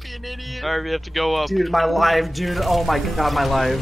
Don't be an idiot. Alright, we have to go up. Dude, my live, dude. Oh my god, my live.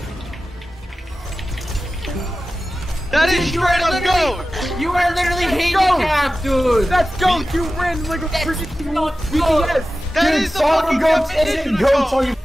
That is straight up goat! You are literally handicapped, dude. That's goat. You win like a freaking BTS. That Dude, is the Summer fucking goats definition isn't goats. goat. You?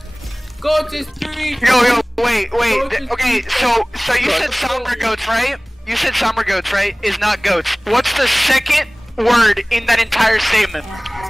Goats is three. Yo, yo, wait, wait. Goats th- is okay, so so you said Goats. summer goats, right? You said summer goats, right? Is not goats. What's the second word in that entire statement?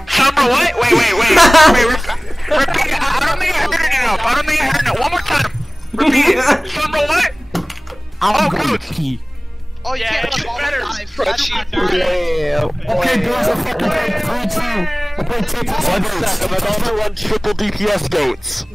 Summer what? Wait, wait, wait. wait, re- repeat it. I don't think I heard it enough. I don't think I heard it. One more time. Repeat it. Summer what? Oh, goats. Oh, you Yeah, can't you get better. Okay, girls are fucking three, two. Okay, take this one goats. And another one triple DPS goats.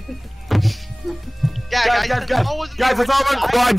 Yeah, Guys, guys, guys, guys, always- all run quad